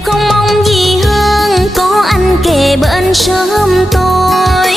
không mong gì hơn. Có anh kề bên sớm tối,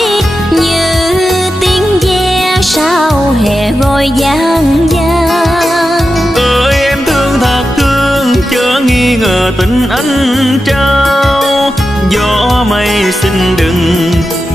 như tiếng ve sao hè gọi vang vang. Ơi, em thương thật, thương chớ nghi ngờ tình anh trao. Gió mây xin đừng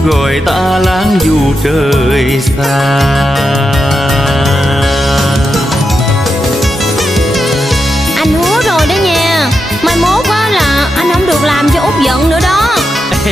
gọi ta lãng dù trời xa.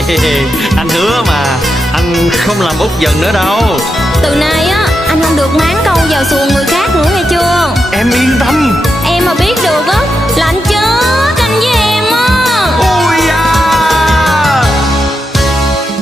anh hứa mà anh không làm út giận nữa đâu. Từ nay á anh không được máng câu vào xuồng người khác nữa nghe chưa? Em yên tâm. Em mà biết được á là anh chết anh với em á. Ôi da.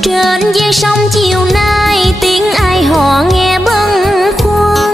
Trên giang sông chiều nay tiếng ai họ nghe bâng khuâng.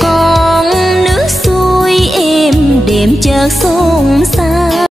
Còn nước xuôi em đêm chợt xôn xao.